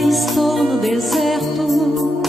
estou no deserto,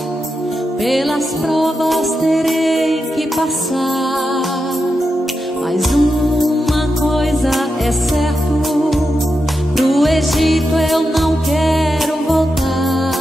pelas provas terei que passar. Mas uma coisa é certo, pro Egito eu não quero voltar.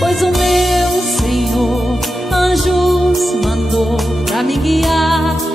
Pois o meu Senhor anjos mandou pra me guiar.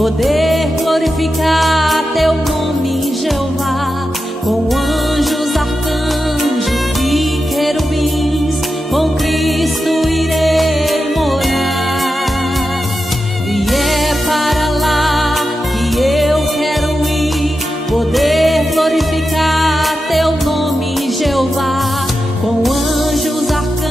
Poder glorificar teu nome,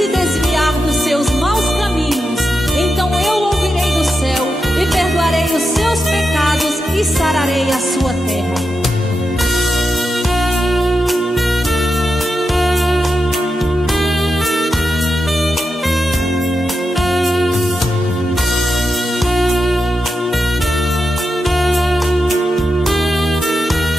se desviar dos seus maus caminhos, então eu ouvirei do céu e perdoarei os seus pecados e sararei a sua terra.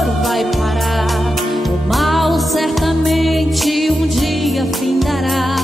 Choro vai parar, o mal certamente um dia findará.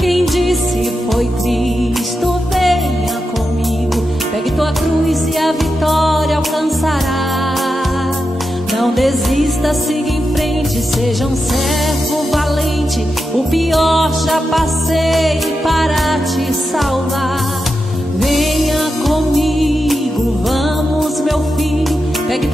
Quem disse foi Cristo, venha comigo, pegue tua cruz e a vitória alcançará. Não desista, siga em frente, seja um servo valente. O pior já passei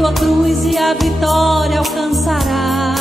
tua cruz e a vitória alcançará.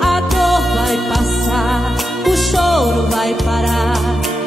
A dor vai passar, o choro vai parar.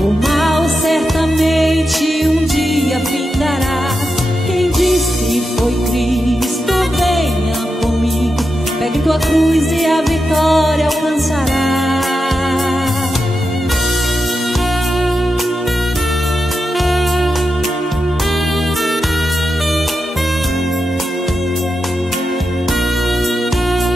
O mal certamente um dia findará. Quem disse foi Cristo, venha comigo. Pegue tua cruz e a vitória alcançará.